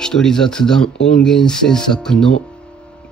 一人雑談音源制作の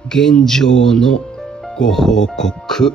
現状のご報告。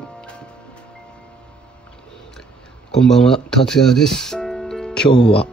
こんばんは達也です。今日は、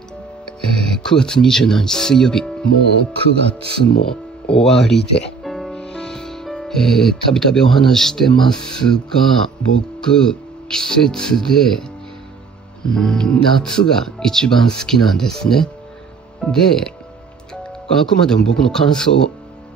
えー、9月27日水曜日。もう9月も終わりで、たびたびお話してますが僕季節でうん夏が一番好きなんですね。であくまでも僕の感想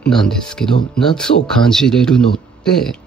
なんですけど夏を感じれるのって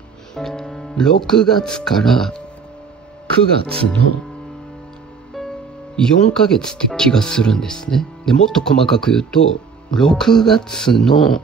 6月から9月の4ヶ月って気がするんですねでもっと細かく言うと6月の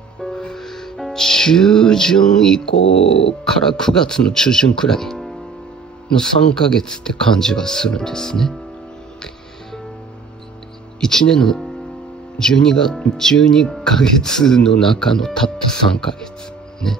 中旬以降から9月の中旬くらいの3ヶ月って感じがするんですね。1年の12が、12ヶ月の中のたった3ヶ月。ね。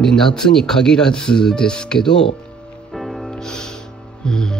で、夏に限らずですけど、うん、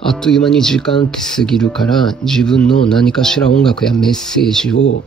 あっという間に時間って過ぎるから自分の何かしら音楽やメッセージを、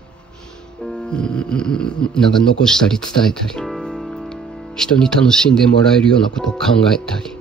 うん、なんか残したり伝えたり、人に楽しんでもらえるようなことを考えたり、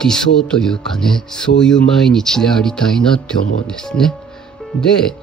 理想というかね、そういう毎日でありたいなって思うんですね。で、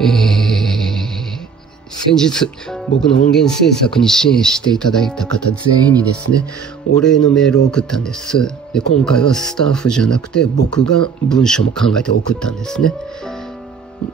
えー、先日僕の音源制作に支援していただいた方全員にですね、お礼のメールを送ったんです。で、今回はスタッフじゃなくて僕が文章も考えて送ったんですね。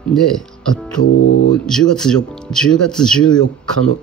で、あと、10月 ,10 月14日の、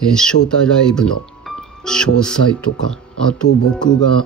えー、招待ライブの詳細とか、あと僕が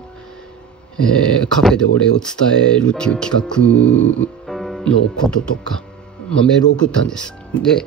えー、カフェでお礼を伝えるっていう企画のこととか、まあ、メールを送ったんです。で、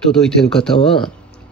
届いてる方は、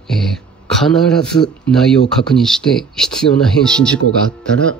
えー、必ず内容を確認して必要な返信事項があったら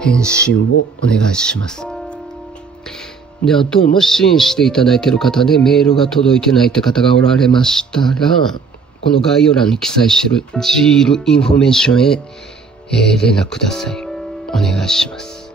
返信をお願いします。で、あと、もし支援していただいてる方でメールが届いてないって方がおられましたら、この概要欄に記載しているジールインフォメーションへ、えー、連絡ください。お願いします。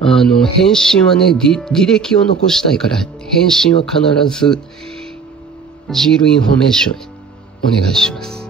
あの、返信はね、履歴を残したいから、返信は必ず、ジールインフォメーションへお願いします。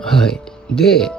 はい。で、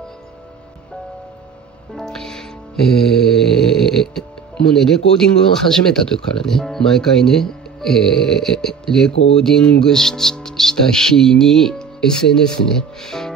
えー、もうね、レコーディングを始めた時からね、毎回ね、えー、レコーディングした日に SNS ね、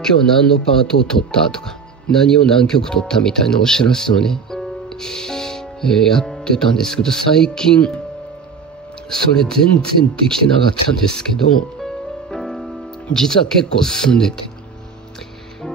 今日何のパートを取ったとか、何を何曲取ったみたいなお知らせをね、えー、やってたんですけど、最近、それ全然できてなかったんですけど、実は結構進んでて、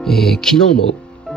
えー、昨日も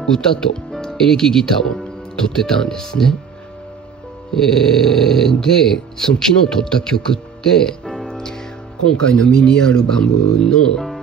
歌とエレキギターを撮ってたんですね。えー、で、その昨日撮った曲って、今回のミニアルバムの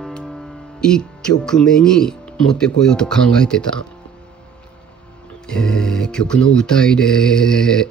1曲目に持ってこようと考えてた、えー、曲の歌入れ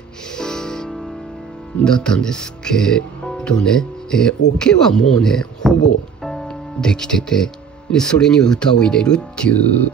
だったんですけどね、えー、オケはもうねほぼできててでそれに歌を入れるっていう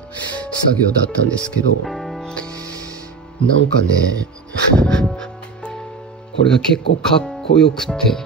作業だったんですけどなんかね これが結構かっこよくて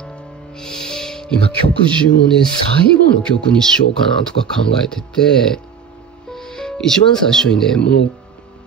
今曲順をね最後の曲にしようかなとか考えてて一番最初にね、もう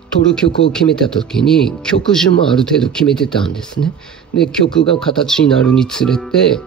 撮る曲を決めた時に曲順もある程度決めてたんですね。で、曲が形になるにつれて、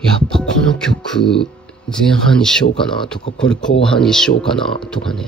やっぱこの曲前半にしようかなとか、これ後半にしようかなとかね。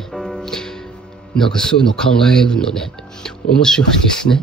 なんかそういうの考えるのね、面白いですね。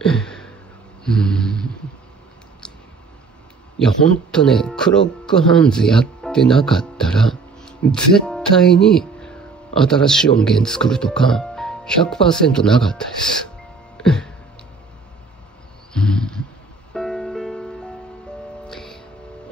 うん。いや、ほんとね、クロックハンズやってなかったら、絶対に新しい音源作るとか100%なかったです。うん。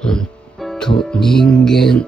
本当人間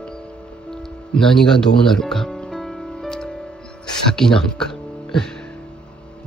何がどうなるか先なんか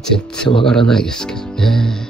全然わからないですけどね。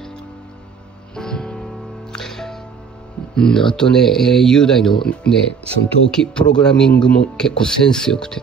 うん、あとね、えー、雄大のね、その動機、プログラミングも結構センス良くて、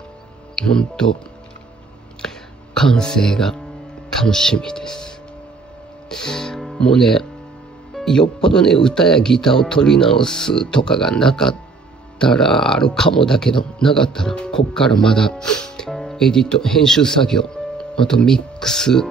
本当完成が楽しみです。もうね、よっぽどね、歌やギターを取り直すとかがなかったらあるかもだけど、なかったら、こっからまだエディット、編集作業、あとミックス、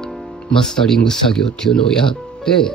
マスタリング作業っていうのをやって、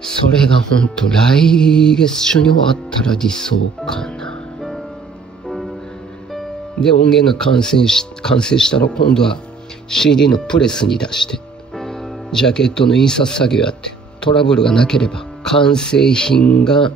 それがほんと来月中に終わったら理想かな。で、音源が完成し、完成したら今度は CD のプレスに出して、ジャケットの印刷作業やって、トラブルがなければ完成品が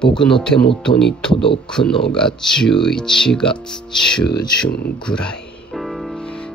僕の手元に届くのが11月中旬ぐらい。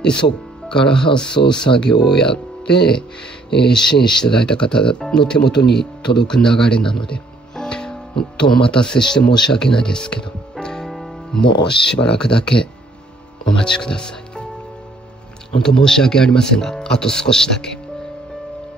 で、そっから発送作業をやって、えー、支援していただいた方の手元に届く流れなので、本当お待たせして申し訳ないですけど、もうしばらくだけお待ちください。本当申し訳ありませんが、あと少しだけ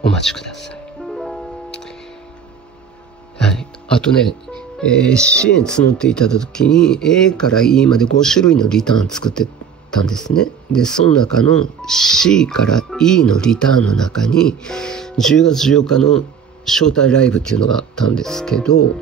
お待ちください。はい。あとね、えー、支援募っていただいた時に A から E まで5種類のリターン作ってたんですね。で、その中の C から E のリターンの中に10月14日の招待ライブっていうのがあったんですけど、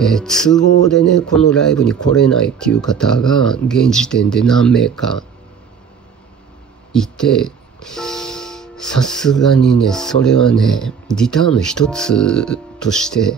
えー、都合でね、このライブに来れないっていう方が現時点で何名かいて、さすがにね、それはね、リターンの一つとして、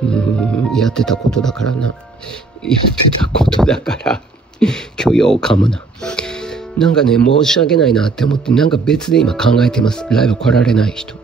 うん、やってたことだからな。やってたことだから許容かもな。なんかね、申し訳ないなって思って、なんか別で今考えてます。ライブ来られない人。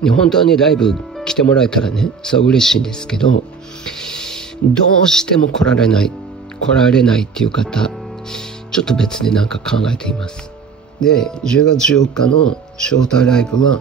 ね、本当はね、ライブ来てもらえたらね、そう嬉しいんですけど、どうしても来られない、来られないっていう方、ちょっと別でなんか考えています。で、10月14日の招待ライブは、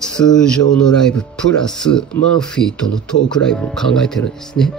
通常のライブプラスマーフィーとのトークライブを考えてるんですね。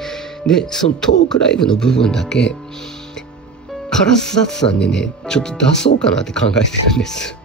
で、そのトークライブの部分だけ、カラス雑談でね、ちょっと出そうかなって考えてるんです。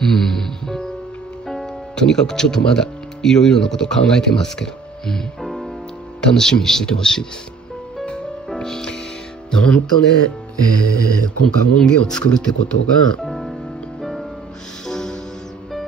うん。とにかくちょっとまだいろいろなこと考えてますけど、うん。楽しみにしててほしいです。ほんとね、えー、今回音源を作るってことが、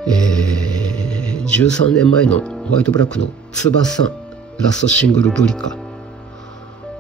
えー、13年前のホワイトブラックの翼ラストシングルブリカ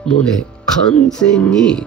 もうね完全に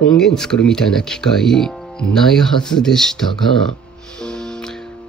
音源作るみたいな機会ないはずでしたが、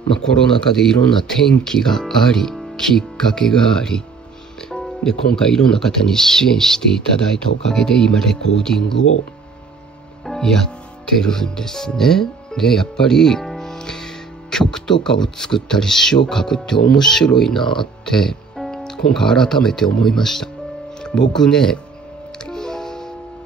まあ、コロナ禍でいろんな転機がありきっかけがありで今回いろんな方に支援していただいたおかげで今レコーディングをやってるんですね。でやっぱり曲とかを作ったり詩を書くって面白いなって今回改めて思いました僕ね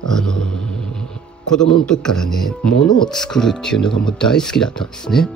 あのー、子供の時からね物を作るっていうのがもう大好きだったんですね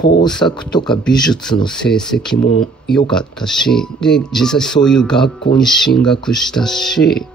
工作とか美術の成績も良かったしで実際そういう学校に進学したし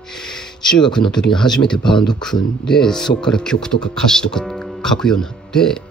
中学の時に初めてバンド組んでそこから曲とか歌詞とか書くようになって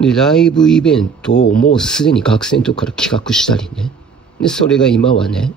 で、ライブイベントをもうすでに学生の時から企画したりね。で、それが今はね、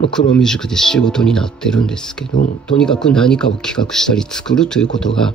まあ、クロミュージックで仕事になってるんですけど、とにかく何かを企画したり作るということが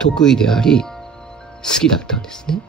得意であり、好きだったんですね。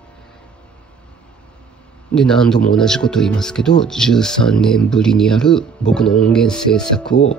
で、何度も同じこと言いますけど、13年ぶりにある僕の音源制作を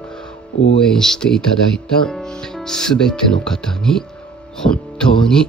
応援していただいた全ての方に本当に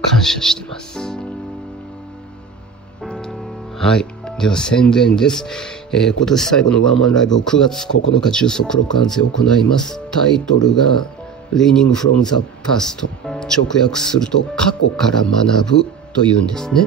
感謝してます。はい。では宣伝です。えー、今年最後のワンマンライブを9月9日重曹黒安全を行います。タイトルが Leaning from the Past 直訳すると過去から学ぶというんですね。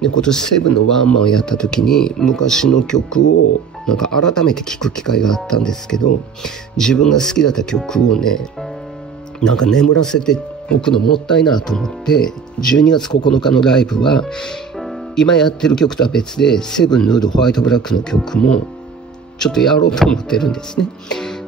で今年セブンのワンマンをやった時に昔の曲をなんか改めて聴く機会があったんですけど自分が好きだった曲をねなんか眠らせて置くのもったいなと思って12月9日のライブは今やってる曲とは別でセブンヌードホワイトブラックの曲もちょっとやろうと思ってるんですね。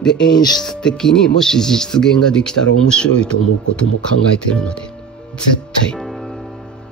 で演出的にもし実現ができたら面白いと思うことも考えているので絶対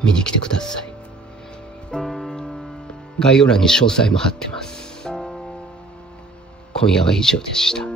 見に来てください。概要欄に詳細も貼ってます。今夜は以上でした。